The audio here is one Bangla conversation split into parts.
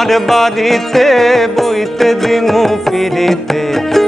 আমার বাড়িতে বইতে দিমু ফিরিতে,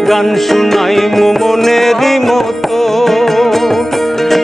গান শুনাই মনেরই মতো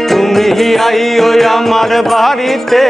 তুমি আই আইও আমার বাড়িতে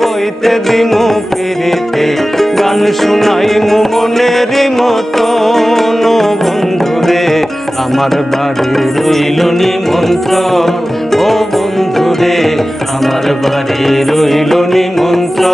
বইতে দিমু ফিরিতে, গান শুনাই মনেরই মতো বন্ধুরে আমার বাড়ি রইল নিমন্ত্র ও বন্ধুরে আমার বাড়ি রইল নিমন্ত্র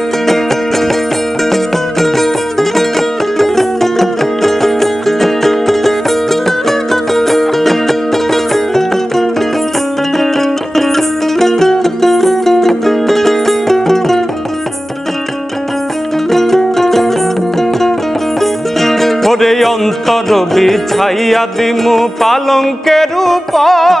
অন্তর বিছাইয়া দিমু পালঙ্কের উপর।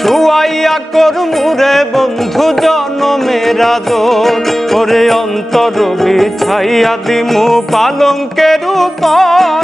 শুয়াইয়া করমুরে বন্ধু জনমের আদর। ওরে অন্তর বিছাইয়া দিমু পালঙ্কের উপর।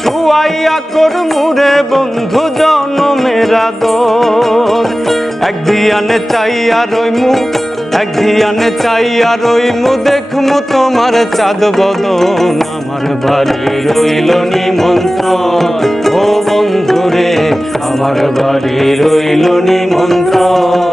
শুয়াইয়া করমুরে বন্ধু জনমের আদর। এক দিয়ানে চাইয়া রইমু এক ধিয়ানে চাইয়া রইমু, দেখমু তোমার চাঁদ বদন। আমার বাড়ি রইল নিমন্ত্রণ। ও বন্ধুরে, আমার বাড়ি রইল নিমন্ত্রণ।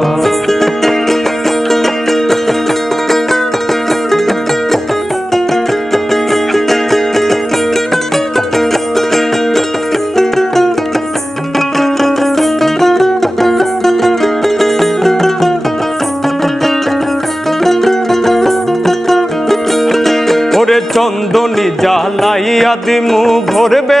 চন্দনী জ্বালাইয়া দিমু ভরবে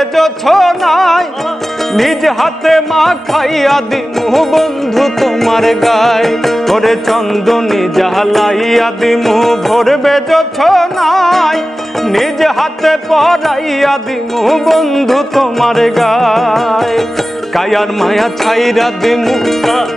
নাই নিজ হাতে মা খাইয়া দিমু, বন্ধু তোমার গায়। ওরে চন্দনী জ্বালাইয়া দিমু ভরবে নাই নিজ হাতে পরাইয়া দিমু, বন্ধু তোমার গায়। কায়ার মায়া ছাইরা দেমু,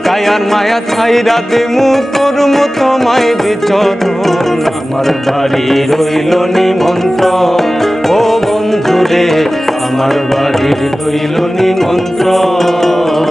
কায়ার মায়া ছাইরা দেমু তোর মতো মায় বিচরণ। আমার বাড়ি রইল নিমন্ত্র ও বন্ধুরে, আমার বাড়ি রইল নিমন্ত্রণ।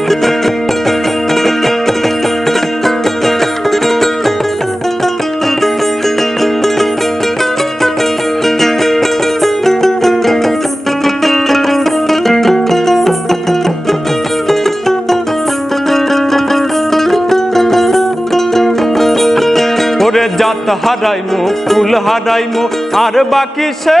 জাত হারাইমু কুল হারাইমু, আর বাকি সে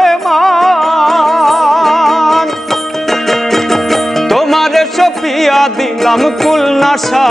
তোমারে সপিয়া দিলাম কুল নাশা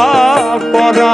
পরা।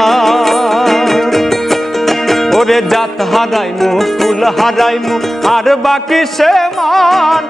ওরে জাত হারাইমু কুল হারাইমু, আর বাকি সে মান।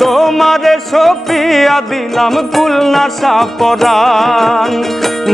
তোমারে সপিয়া দিলাম কুল নাশা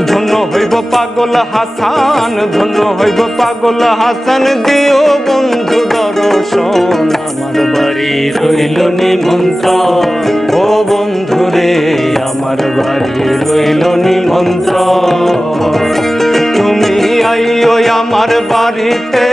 ধন্য হইব পাগল হাসান, ধন্য হইব পাগল হাসান, দিও বন্ধু দর্শন। আমার বাড়ি রইল নিমন্ত্রণ। ও বন্ধু রে, আমার বাড়ি রইল নিমন্ত্রণ। তুমি আইও আমার বাড়িতে,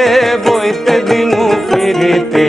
বইতে দিমু ফিরিতে।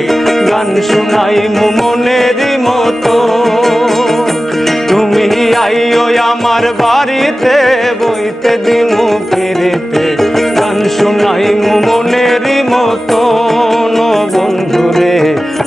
গান শুনাই মনেরই মতো।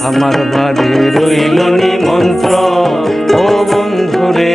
আমার বাড়ি রইল নিমন্ত্র। ও বন্ধুরে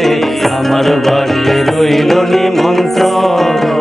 আমার বাড়ি রইল নিমন্ত্রণ